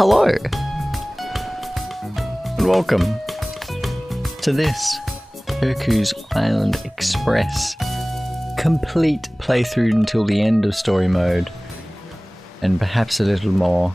Hello, and welcome to this Yoku's Island Express complete playthrough until the end of story mode, and perhaps a little more.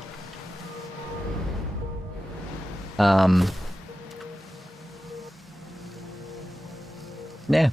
Um, yeah.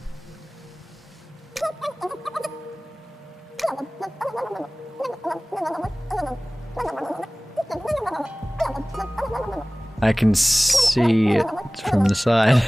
I can see it from the side.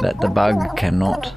that the bug cannot.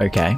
Okay.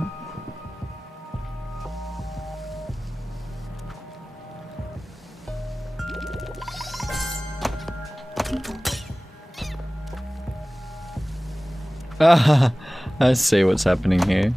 Ah, I see what's happening here.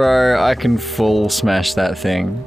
Bro, I can full smash that thing.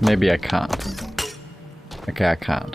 Maybe I can't. Okay, I can't.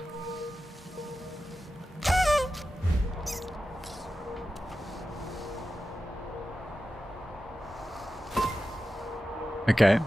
Okay.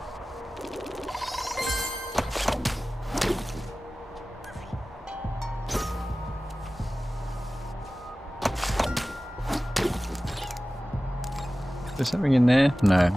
Is there something in there? No.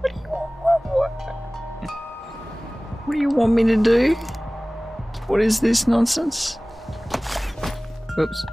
What do you want? What, what do you want me to do? What is this nonsense? Oops.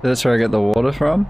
That's where I get the water from?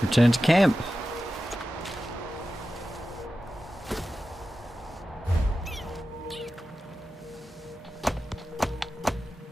Return to camp.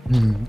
Hmm.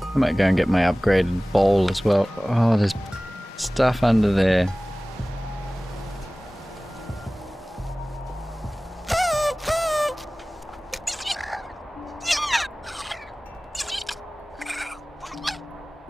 I might go and get my upgraded bowl as well. Oh, there's stuff under there.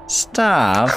Stuff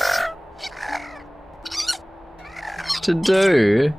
to do.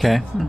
Okay. Hmm.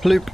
Bloop.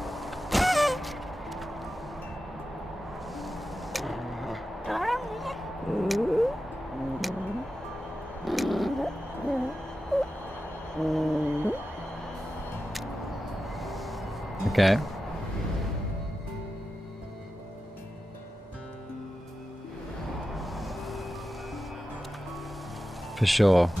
For sure.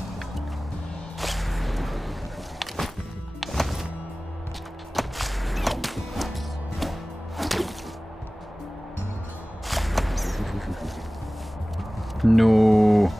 No.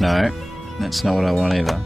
No, that's not what I want either.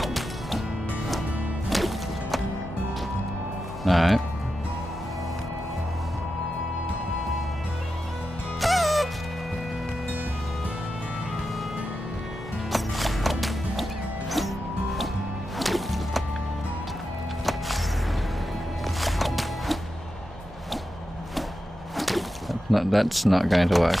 That's not going to work.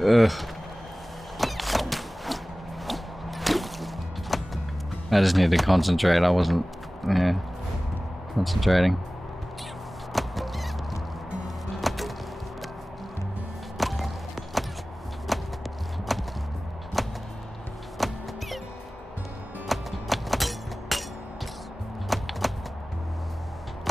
Ugh. I just need to concentrate. I wasn't, yeah, concentrating.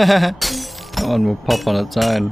that one will pop on its own.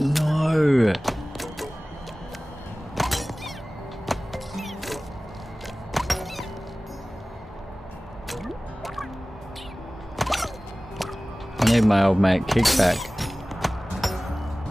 No! I need my old mate kickback.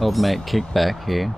Old mate kickback here.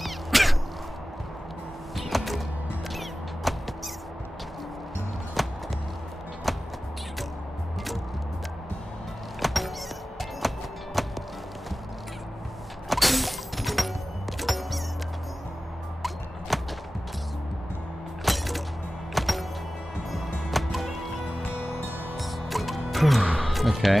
Hmm, okay.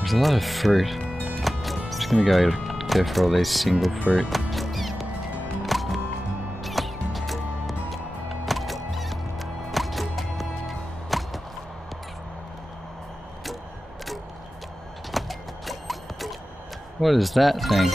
There's a lot of fruit. I'm just gonna go go for all these single fruit. What is that thing?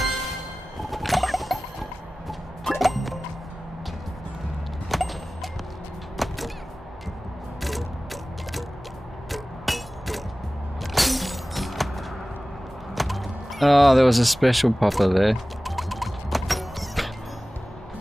There was a special popper there.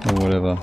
or whatever.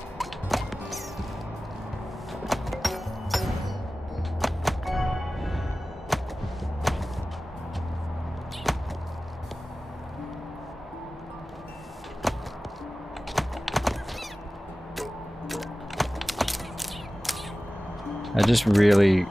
I just really,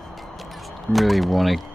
really want to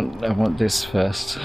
want I want this first.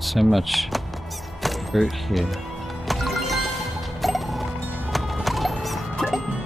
so much fruit here.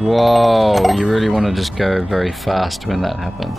Whoa, you really want to just go very fast when that happens.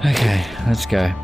Okay, let's go.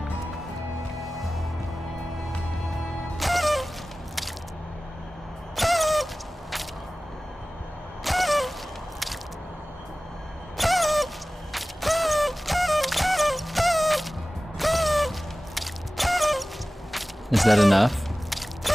Is that enough?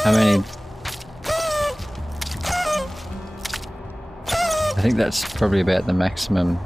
How many? I think that's probably about the maximum.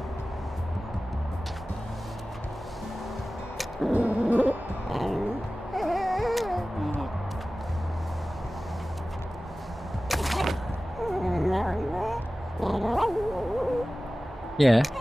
Yeah.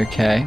Okay.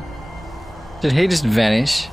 Did he just vanish?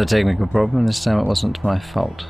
Another technical problem, this time it wasn't my fault.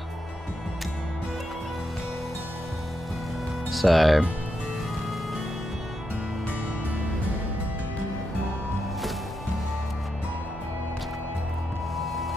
So...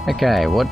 Okay, what...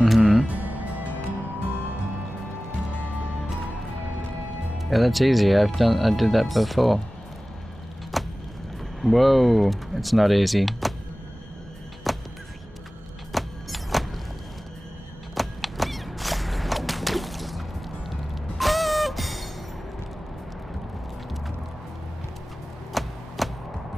Mm-hmm. Yeah, that's easy. I've done I did that before. Whoa, it's not easy.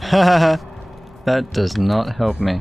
that does not help me.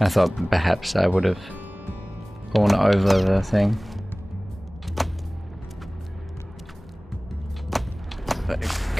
I thought perhaps I would have gone over the thing.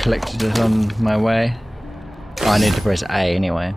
Collected it on my way. Oh, I need to press A anyway.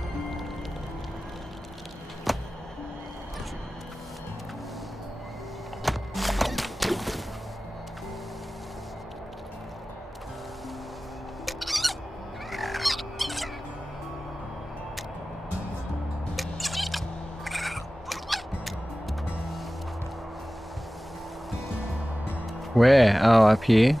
Where? Oh, up here.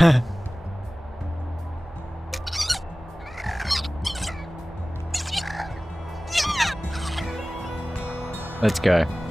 Let's go.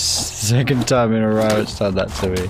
Second time in a row it's done that to me.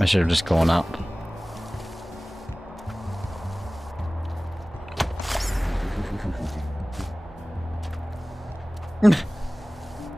I should have just gone up.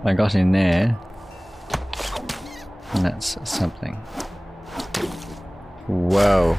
I got in there. And that's something. Whoa.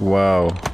Whoa.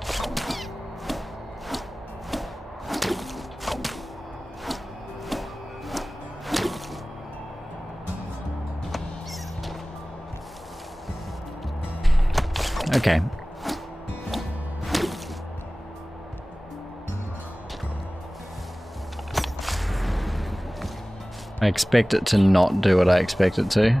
Expect it to not do what I expect it to.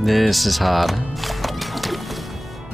this is hard.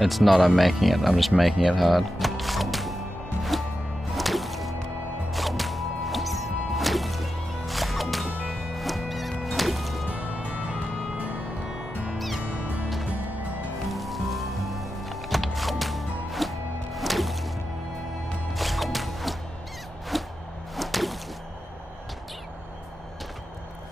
It's not I'm making it, I'm just making it hard.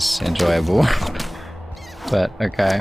This enjoyable, but okay.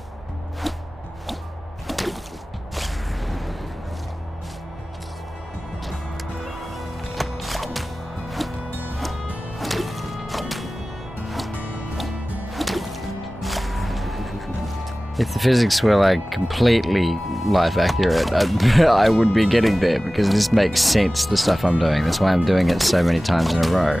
Physics were like completely life accurate, I'd, I would be getting there because this makes sense, the stuff I'm doing. That's why I'm doing it so many times in a row.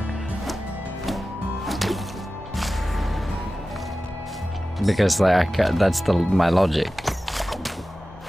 Because like I, that's the my logic.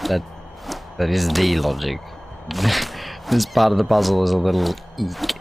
That that is the logic. this part of the puzzle is a little eek.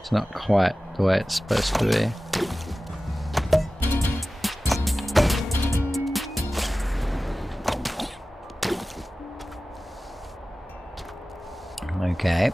It's not quite the way it's supposed to be. Okay.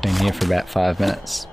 Been here for about five minutes.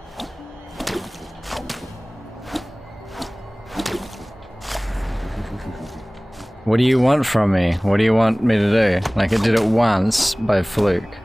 What do you want from me? What do you want me to do? Like I did it once by fluke.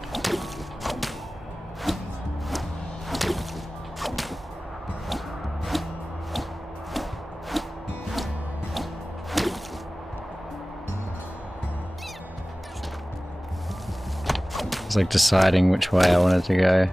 It's like deciding which way I wanted to go.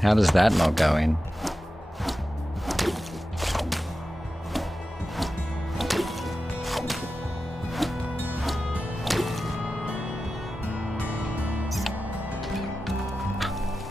How does that not go in?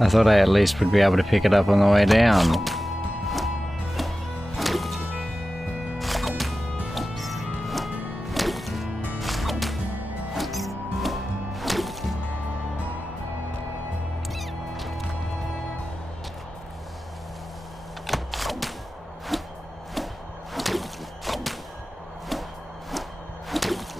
I thought I at least would be able to pick it up on the way down.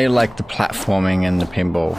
I like the platforming and the pinball.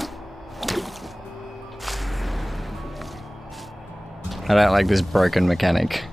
I don't like this broken mechanic.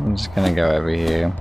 I'm just gonna go over here.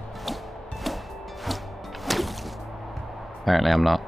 Apparently I'm not.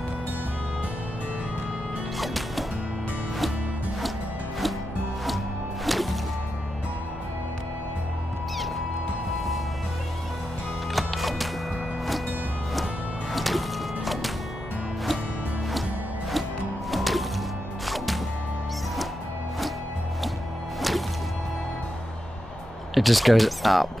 It just goes up.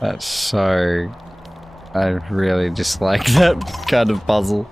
That's so... I really dislike that kind of puzzle.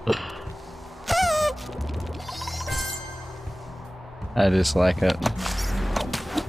I dislike it.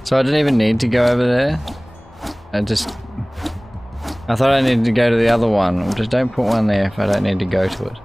So I didn't even need to go over there. I just... I thought I needed to go to the other one. Just don't put one there if I don't need to go to it.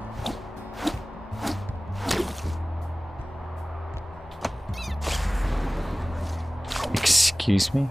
Excuse me?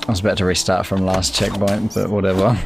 I was about to restart from last checkpoint, but whatever.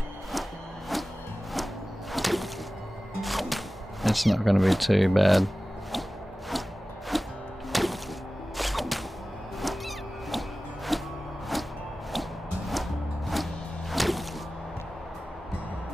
It's not going to be too bad.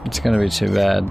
It's going to be too bad.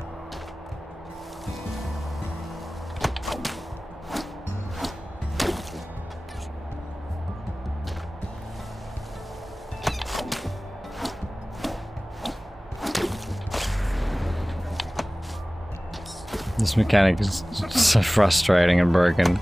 This mechanic is so frustrating and broken.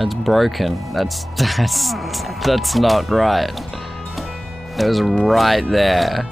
It's broken. That's that's that's not right. It was right there.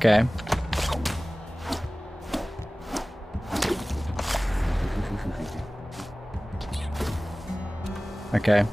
Okay. Okay.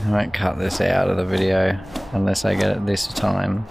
I might cut this out of the video unless I get it this time.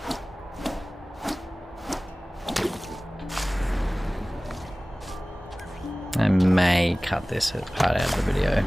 Cut this part out of the video.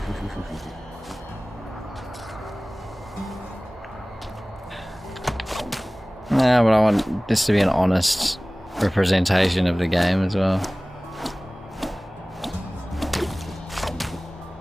Nah, but I want this to be an honest representation of the game as well.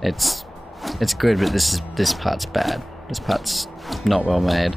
It's it's good, but this is this part's bad. This part's not well made.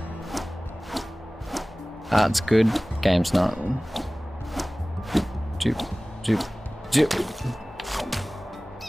Art's good, game's not. Joop, joop, joop,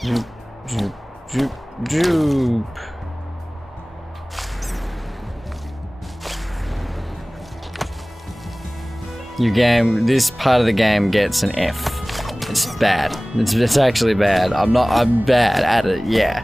joop. Joop, joop, joop. Your game, this part of the game gets an F. It's bad. It's, it's actually bad. I'm not, I'm bad at it, yeah.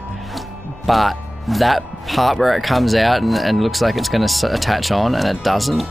But that part where it comes out and, and looks like it's going to attach on and it doesn't,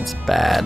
it's bad.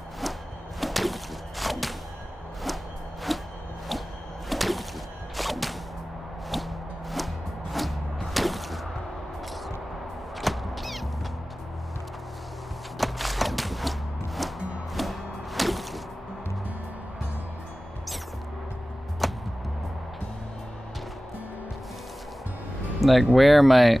Like, where am I?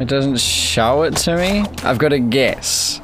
It doesn't show it to me? I've got to guess.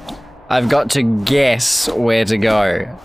I've got to guess where to go.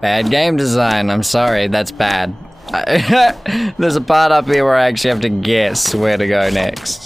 Bad game design, I'm sorry, that's bad. There's a part up here where I actually have to guess where to go next.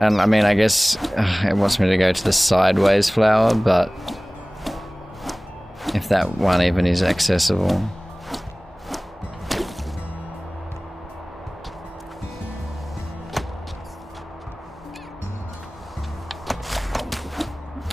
And I mean, I guess uh, it wants me to go to the sideways flower, but if that one even is accessible.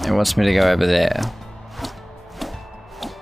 It wants me to go over there.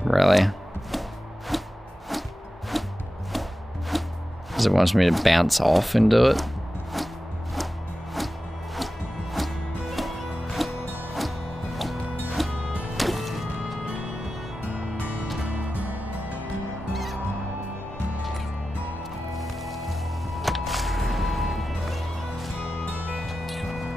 Really? Because it wants me to bounce off and do it?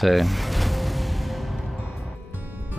Too.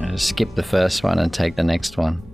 I'll skip the first one and take the next one.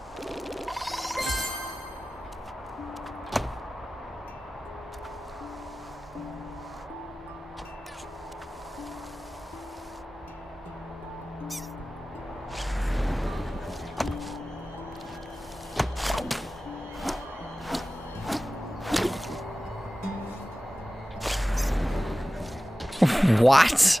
What?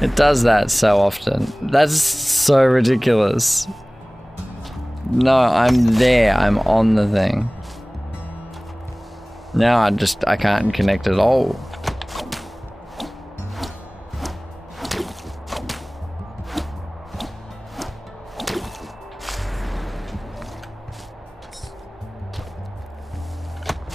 It does that so often. That's so ridiculous. No, I'm there. I'm on the thing. Now I just, I can't connect at all.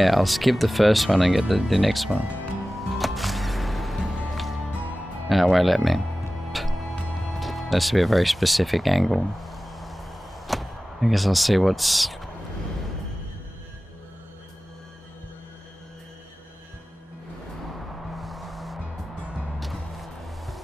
Yeah, I'll skip the first one and get the, the next one. Ah, won't let me. Has to be a very specific angle. I guess I'll see what's...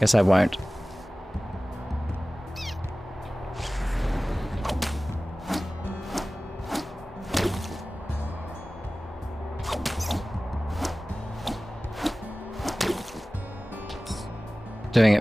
Guess I won't.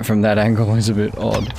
From that angle is a bit odd.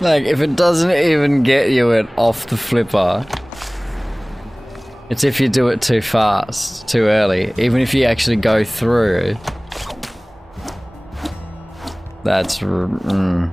Like, if it doesn't even get you it off the flipper, it's if you do it too fast, too early. Even if you actually go through. That's... Mm,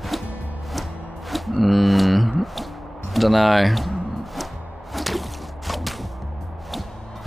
mm, Dunno.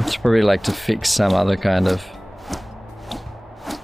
It's probably like to fix some other kind of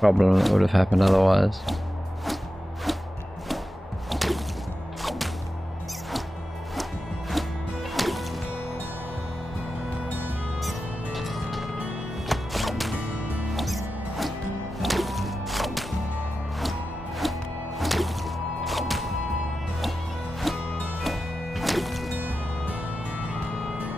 problem that would have happened otherwise.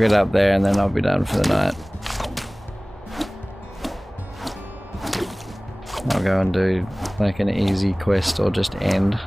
Get up there and then I'll be done for the night. I'll go and do like an easy quest or just end.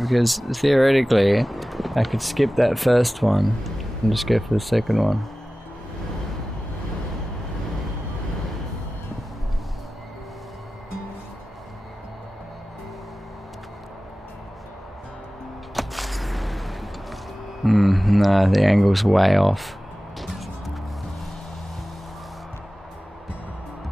because theoretically I could skip that first one and just go for the second one. The angle's way off.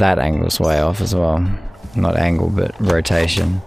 that angle's way off as well. Not angle, but rotation.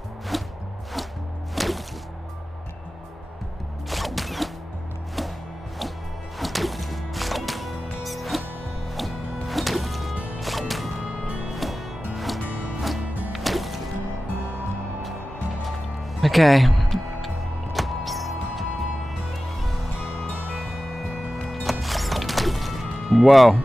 Whoa.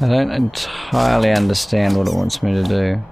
I don't entirely understand what it wants me to do.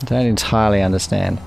I don't entirely understand.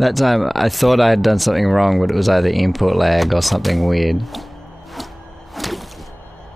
That time I thought I had done something wrong, but it was either input lag or something weird.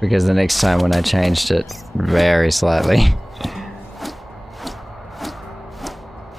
Because the next time when I changed it very slightly,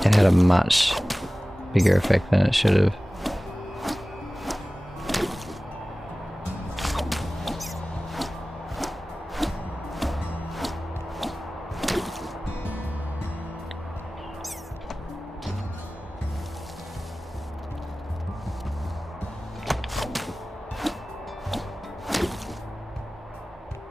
it had a much bigger effect than it should have.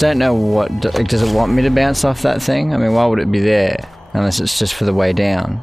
Just don't know what... Does it want me to bounce off that thing? I mean, why would it be there? Unless it's just for the way down.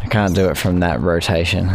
I can't do it from that rotation.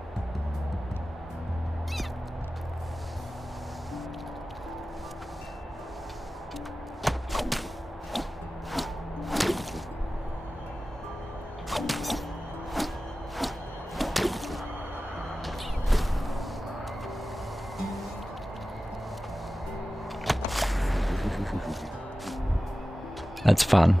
Fun.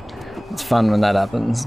It's fun when that happens.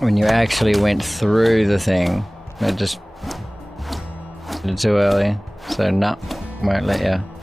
When you actually went through the thing. It just did it too early. So no, won't let you.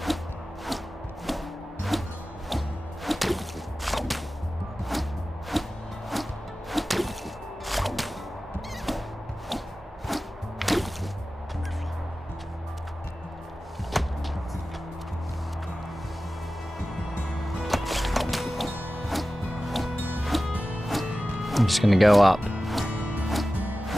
Just gonna go up.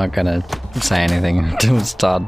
Not gonna say anything until it's done.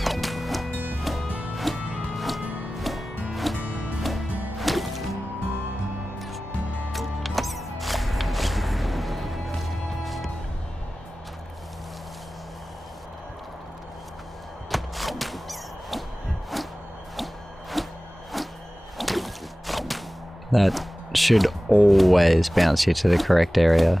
Should always bounce you to the correct area.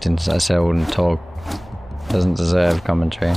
Didn't I say I wouldn't talk? Doesn't deserve commentary.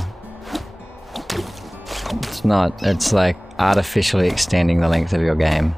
It's not. It's like artificially extending the length of your game.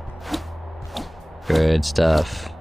Good stuff.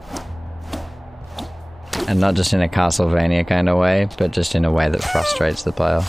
And not just in a Castlevania kind of way, but just in a way that frustrates the player.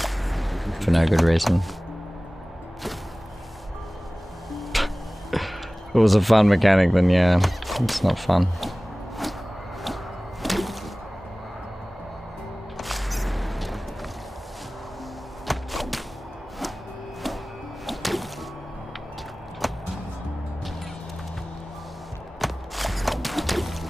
For no good reason. it was a fun mechanic, then yeah, it's not fun.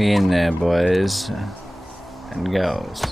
We in there, boys and girls.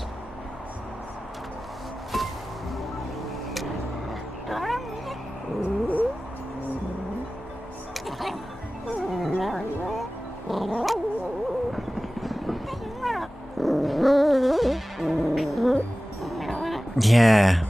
Yeah.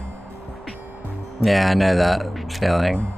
Yeah, I know that feeling.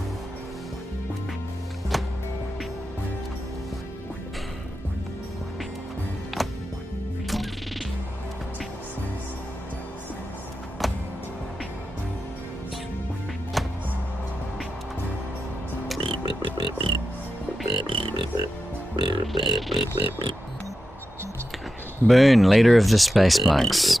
Boone, leader of the space monks.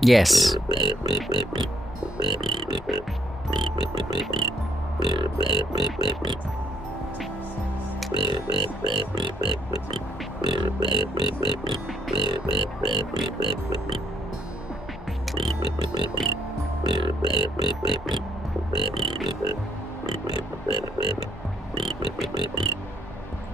Yes.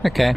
Okay.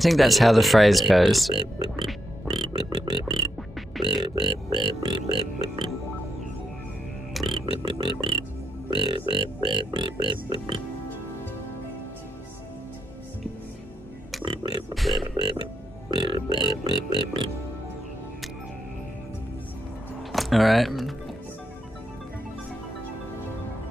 Don't think that's how the phrase goes.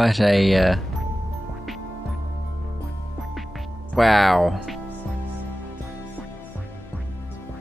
Quite a, uh... Wow.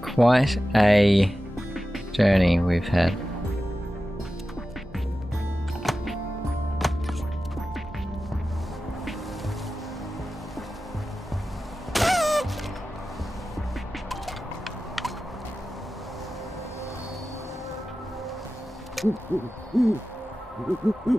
Quite a journey we've had.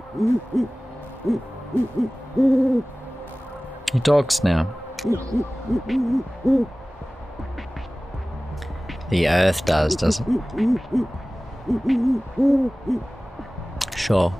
Talks now. The earth does, doesn't Sure.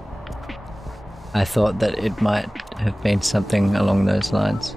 I thought that it might have been something along those lines.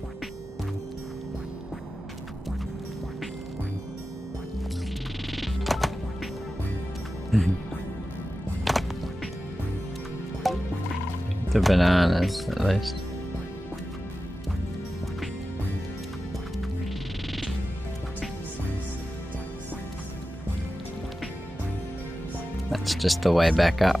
Back up.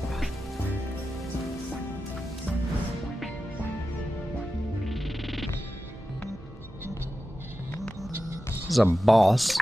This is a boss.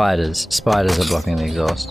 Spiders. Spiders are blocking the exhaust.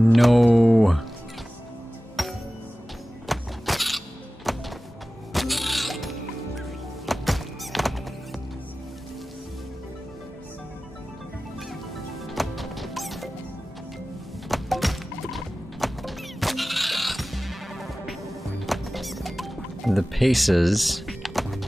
no. The pieces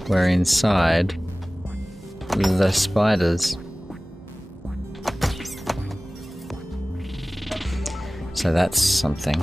were inside the spiders. So that's something.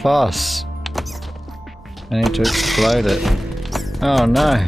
pass. I need to explode it. Oh no.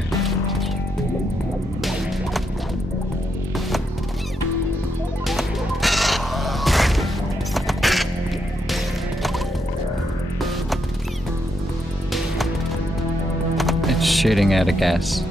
It's shooting out of gas.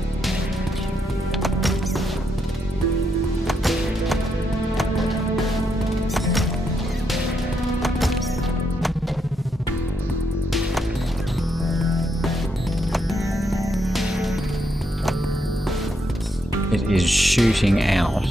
Shooting out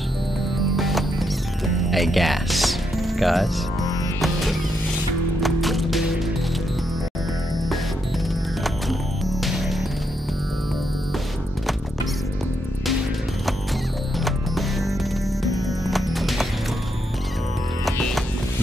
a gas, guys.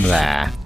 Blah.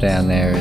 Down there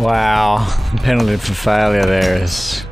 Wow, the penalty for failure there is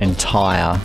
entire.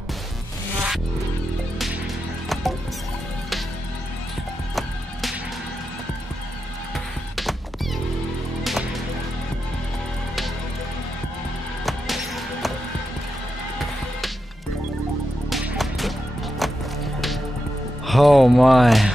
Oh my.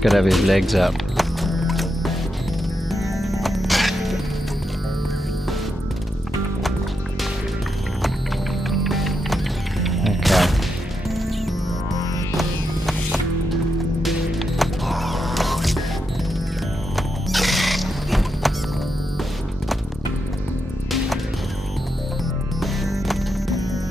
Got to have his legs up.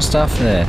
There stuff there.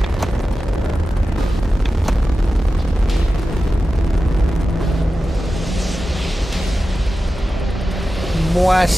What?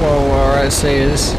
Whoa, alright, see this.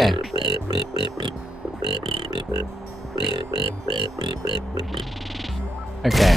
Okay. Okay.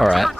Alright.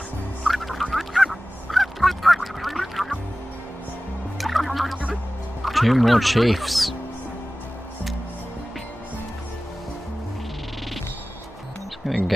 Two more chiefs.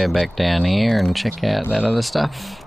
Back down here and check out that other stuff.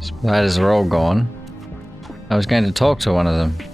Spiders are all gone. I was going to talk to one of them.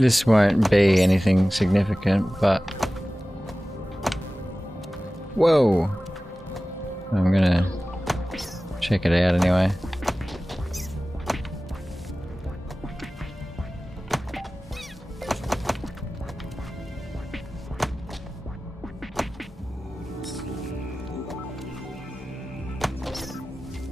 This won't be anything significant, but... Whoa! I'm gonna check it out anyway.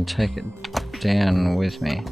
And take it down with me.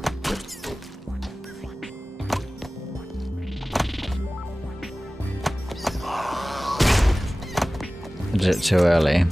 Is it too early?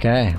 Okay.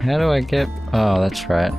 How do I get... Oh, that's right.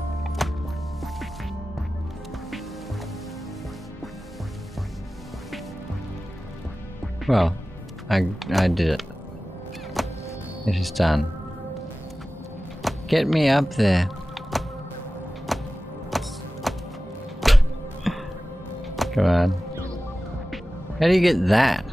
Well, I, I did it. It is done. Get me up there. Come on. How do you get that?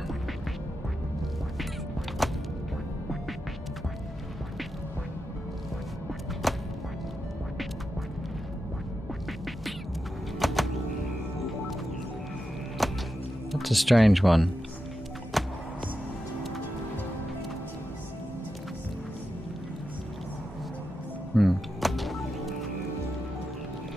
That's a strange one.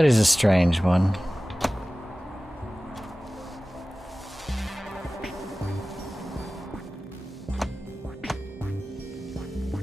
That is a strange one.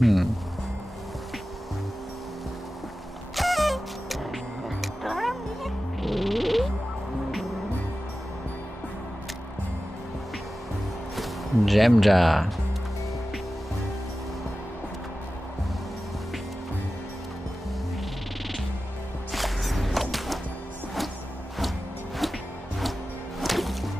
Hmm. Gem jar.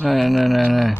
No, no, no, no.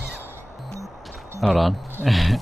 Hold on.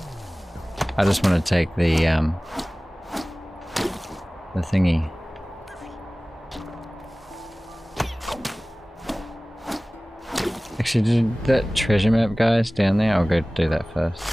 I just want to take the, um, the thingy. Actually, did that treasure map guys down there? I'll go do that first.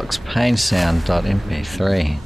Roblox pain sound dot mp3.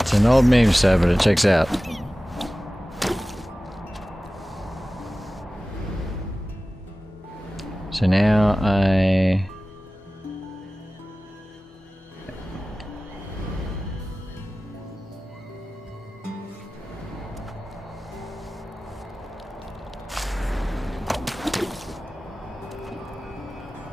It's an old meme server it checks out.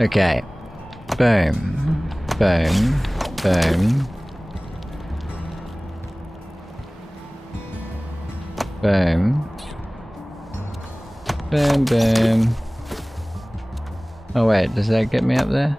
Okay. Boom. Boom. Boom. Boom. Boom, boom. Oh wait, does that get me up there?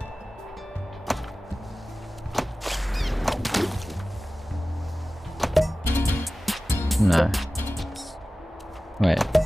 No. Wait.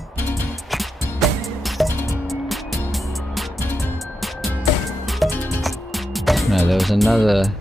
there's another...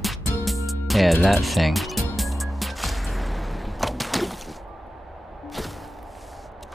Yeah, that thing.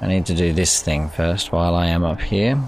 I need to do this thing first while I am up here.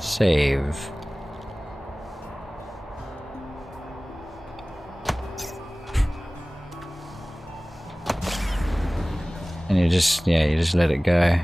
save. Just, yeah, you just let it go.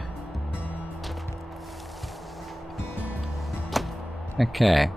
Okay.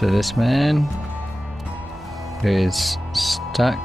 For this man who is stuck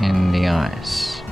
in the ice.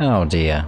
Oh dear.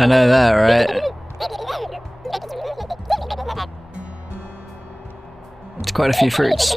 I know that, right? It's quite a few fruits.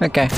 Okay.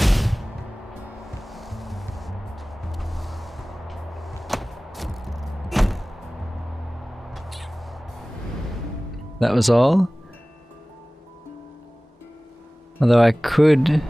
That was all? Although I could...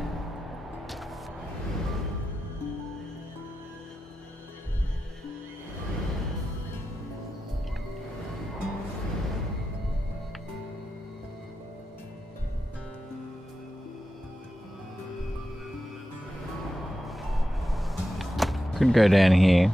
go down here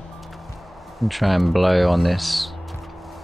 and try and blow on this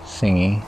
thingy.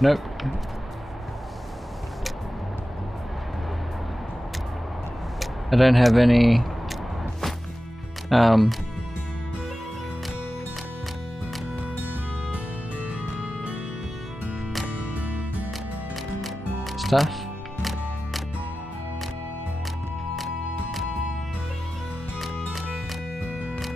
Nope. I don't have any um stuff.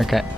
Okay.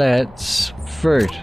Let's fruit.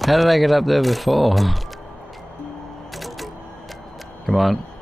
How did I get up there before? Come on.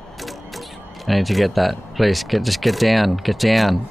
I need to get that. Please, get just get down. Get down.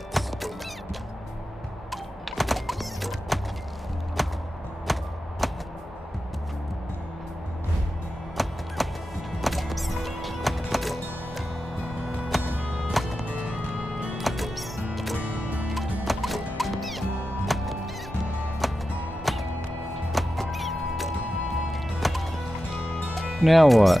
Now what?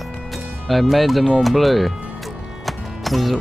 I made them all blue.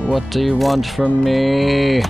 What do you want from me?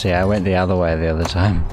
see, I went the other way the other time.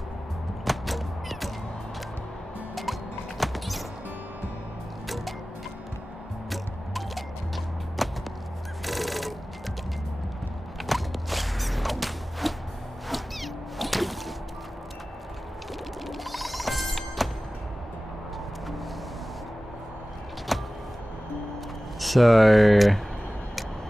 So,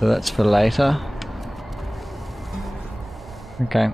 that's for later. Okay.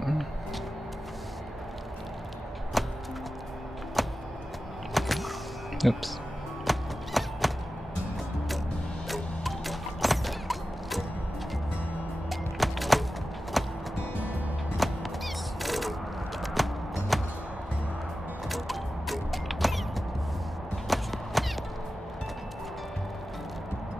Oops.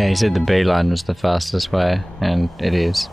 Yeah, he said the B line was the fastest way, and it is.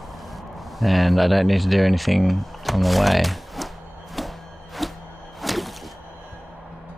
And I don't need to do anything on the way.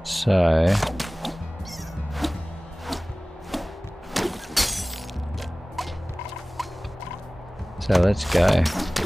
So... So let's go.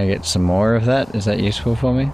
I get some more of that? Is that useful for me?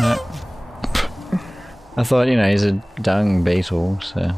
No. I thought, you know, he's a dung beetle, so...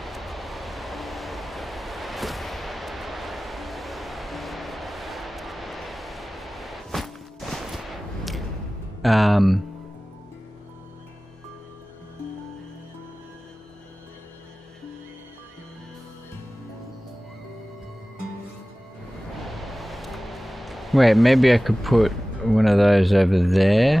maybe I could put one of those over there.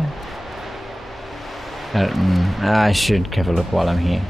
I, mm, I should have a look while I'm here.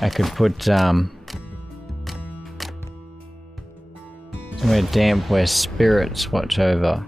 I could put um, somewhere damp where spirits watch over.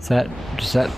Is that is that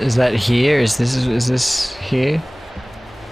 is that here? Is this is this here?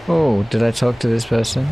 Oh, did I talk to this person?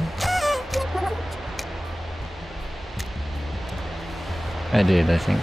I did, I think.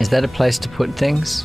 Is that a place to put things?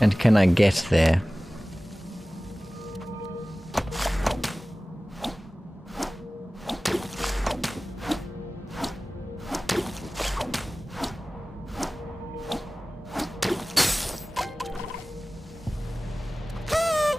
And can I get there?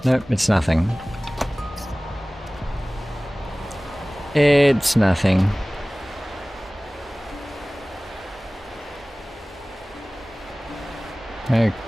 Nope, it's nothing. It's nothing. Okay.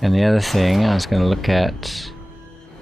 And the other thing I was going to look at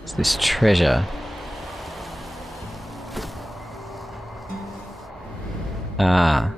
is this treasure. Ah.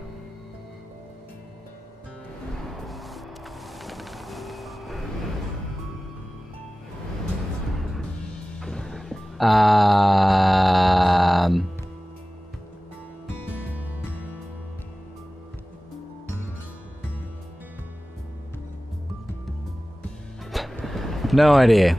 No idea.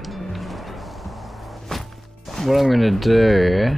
What I'm gonna do...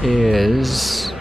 is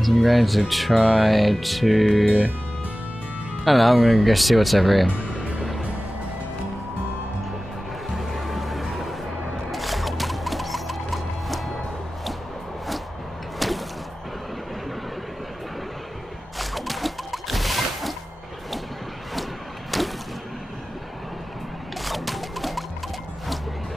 I'm going to try to I don't know, I'm gonna go see what's over here.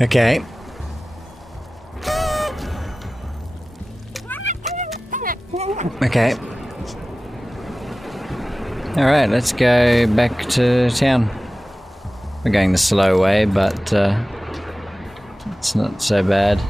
Okay. Okay. Alright, let's go back to town. We're going the slow way, but uh, it's not so bad.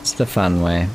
It's the fun way.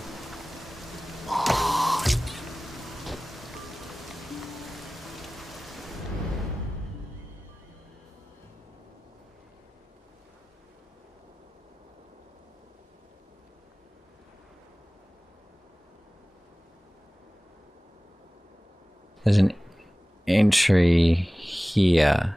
Entry here.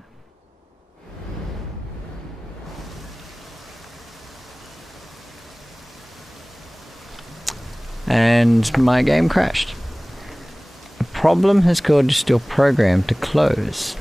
And my game crashed. A problem has caused your program to close.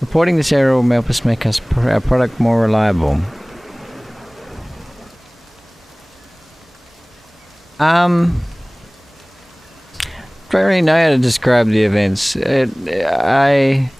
Reporting this error will help us make us our product more reliable. Um, really know how to describe the events. It, I,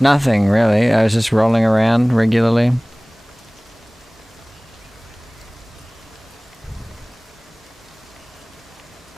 nothing really. I was just rolling around regularly.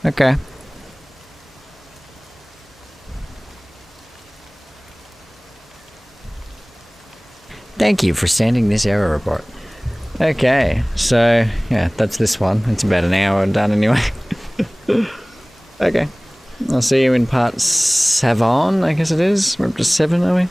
Okay. Thank you for sending this error report. Okay, so yeah, that's this one. It's about an hour done anyway. okay. I'll see you in part seven, I guess it is. We're up to seven, are we?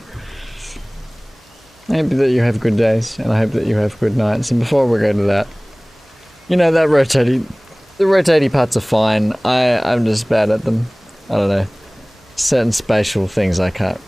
I hope that you have good days, and I hope that you have good nights. And before we go to that, you know, that rotating, the rotating parts are fine. I, I'm just bad at them. I don't know. Certain spatial things I can't,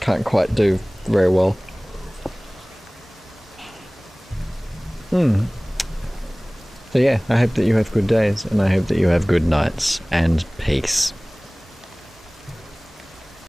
can't quite do very well. Hmm. So yeah, I hope that you have good days, and I hope that you have good nights, and peace.